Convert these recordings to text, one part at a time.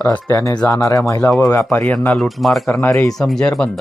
रस्त्याने जाणाऱ्या महिला व व्यापारी यांना लूटमार करणारे इसम जेरबंद.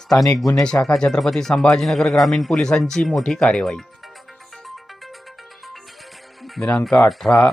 स्थानिक गुन्हे शाखा छत्रपती संभाजीनगर ग्रामीण पोलिसांची मोठी कार्यवाही. दिनांक अठरा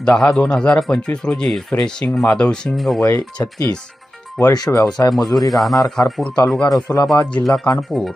दहा दोन हजार पंचवीस रोजी सुरेश सिंग माधव सिंग वय छत्तीस वर्ष व्यवसाय मजुरी राहणार खारपूर तालुका रसुलाबाद जिल्हा कानपूर.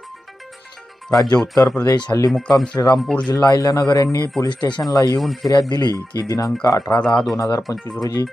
राज्य उत्तर प्रदेश हल्ली मुक्काम श्रीरामपूर जिल्हा अहिल्यानगर यांनी पोलीस स्टेशनला येऊन फिर्याद दिली की दिनांक अठरा दहा दोन हजार पंचवीस रोजी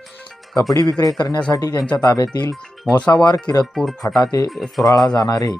कपडी विक्री करण्यासाठी त्यांच्या ताब्यातील मोसावार किरतपूर फाटा ते सुराळा जाणारे.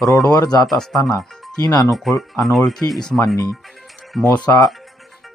रोडवर जात असताना तीन अनोखो अनोळखी इस्मांनी मोसा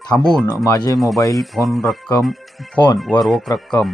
थांबून माझे मोबाईल फोन रक्कम फोन व रोख रक्कम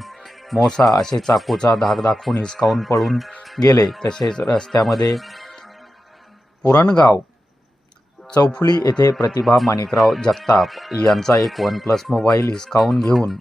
मोसा असे चाकूचा धाक दाखवून हिसकावून पळून गेले. तसेच रस्त्यामध्ये पुरणगाव चौफुली येथे प्रतिभा माणिकराव जगताप यांचा एक वन प्लस मोबाईल हिसकावून घेऊन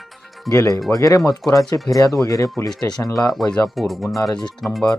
गेले. वगैरे मजकुराचे फिर्याद वगैरे पोलीस स्टेशनला. वैजापूर गुन्हा रजिस्टर नंबर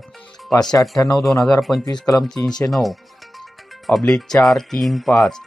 पाचशे अठ्ठ्याण्णव दोन हजार पंचवीस कलम तीनशे नऊ ऑब्लिक चार तीन पाच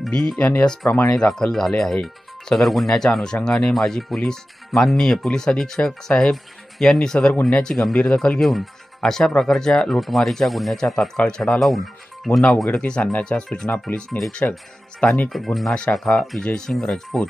बी एन एस प्रमाणे दाखल झाले आहे. सदर गुन्ह्याच्या अनुषंगाने माजी पोलीस माननीय पोलीस अधीक्षक साहेब यांनी सदर गुन्ह्याची गंभीर दखल घेऊन अशा प्रकारच्या लूटमारीच्या गुन्ह्याचा तात्काळ छडा लावून गुन्हा उघडकीस आणण्याच्या सूचना पोलीस निरीक्षक स्थानिक गुन्हा शाखा विजयसिंग राजपूत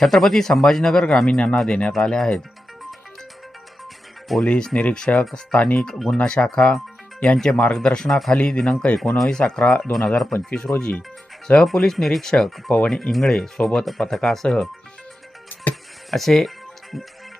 छत्रपती संभाजीनगर ग्रामीण यांना देण्यात आल्या आहेत. पोलीस निरीक्षक स्थानिक गुन्हा शाखा यांचे मार्गदर्शनाखाली दिनांक एकोणावीस अकरा दोन हजार पंचवीस रोजी सहपोलीस निरीक्षक पवन इंगळे सोबत पथकासह असे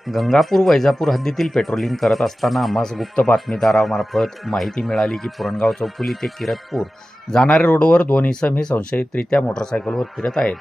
गंगापूर वैजापूर हद्दीतील पेट्रोलिंग करत असताना आम्हास गुप्त बातमीदारामार्फत माहिती मिळाली की पुरणगाव चौफुली ते किरतपूर जाणाऱ्या रोडवर दोन इसम हे संशयितरित्या मोटरसायकलवर फिरत आहेत.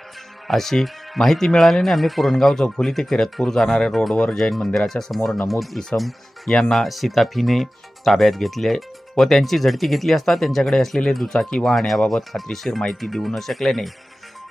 अशी माहिती मिळाल्याने आम्ही पुरणगाव चौफुली ते किरतपूर जाणाऱ्या रोडवर जैन मंदिराच्या समोर नमूद इसम यांना सीताफीने ताब्यात घेतले व त्यांची झडती घेतली असता त्यांच्याकडे असलेले दुचाकी वाहन याबाबत खात्रीशीर माहिती देऊ न शकल्याने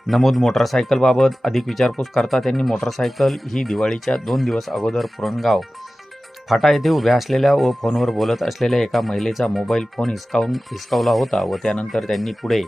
नमूद मोटरसायकलबाबत अधिक विचारपूस करता त्यांनी मोटरसायकल ही दिवाळीच्या दोन दिवस अगोदर पुरणगाव फाटा येथे उभ्या असलेल्या व फोनवर बोलत असलेल्या एका महिलेचा मोबाईल फोन हिसकावून हिसकावला होता व त्यानंतर त्यांनी पुढे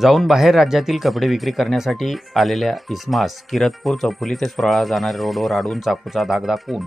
जाऊन बाहेर राज्यातील कपडे विक्री करण्यासाठी आलेल्या इस्मास किरतपूर चौफुली ते सुराळा जाणाऱ्या रोडवर आडून चाकूचा दाग दाखवून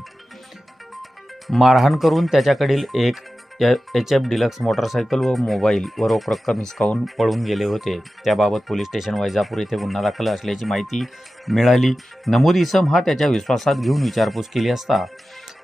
मारहाण करून त्याच्याकडील एक एच एफ डिलक्स मोटरसायकल व मोबाईल व रोख रक्कम हिसकावून पळून गेले होते. त्याबाबत पोलीस स्टेशन वैजापूर येथे गुन्हा दाखल असल्याची माहिती मिळाली. नमूद इसम हा त्याच्या विश्वासात घेऊन विचारपूस केली असता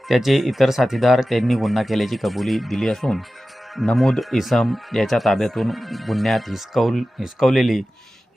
त्याचे इतर साथीदार त्यांनी गुन्हा केल्याची कबुली दिली असून नमूद इसम याच्या ताब्यातून गुन्ह्यात हिसकवल हिसकवलेली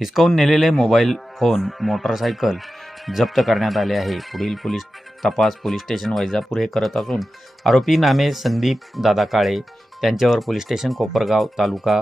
हिसकावून नेलेले मोबाईल फोन मोटरसायकल जप्त करण्यात आले आहे. पुढील पोलीस तपास पोलीस स्टेशन वैजापूर हे करत असून आरोपी नामे संदीप दादा काळे त्यांच्यावर पोलीस स्टेशन कोपरगाव तालुका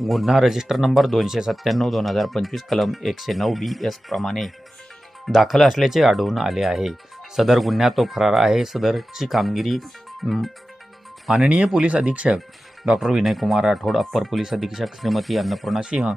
गुन्हा रजिस्टर नंबर दोनशे सत्त्याण्णव दोन हजार पंचवीस कलम एकशे नऊ बी एस प्रमाणे दाखल असल्याचे आढळून आले आहे. सदर गुन्ह्यात तो फरार आहे. सदरची कामगिरी माननीय पोलीस अधीक्षक doctor Vinaykumar Rathod upper police अधीक्षक श्रीमती अन्नपूर्णा सिंह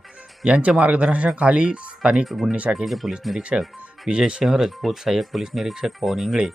यांच्या मार्गदर्शनाखाली स्थानिक गुन्हे शाखेचे पोलीस निरीक्षक विजय सिंह राजपूत सहाय्यक पोलीस निरीक्षक पवन इंगळे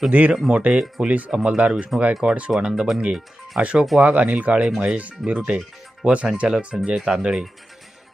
सुधीर मोटे पोलीस अंमलदार विष्णू गायकवाड शिवानंद बनगे अशोक वाघ अनिल काळे महेश बिरुटे व संचालक संजय तांदळे.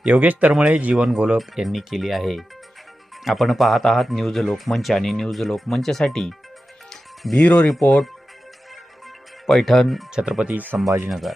योगेश तरमळे जीवन घोलप यांनी केली आहे. आपण पाहत आहात न्यूज लोकमंच आणि न्यूज लोकमंचसाठी ब्युरो रिपोर्ट पैठण छत्रपती संभाजीनगर.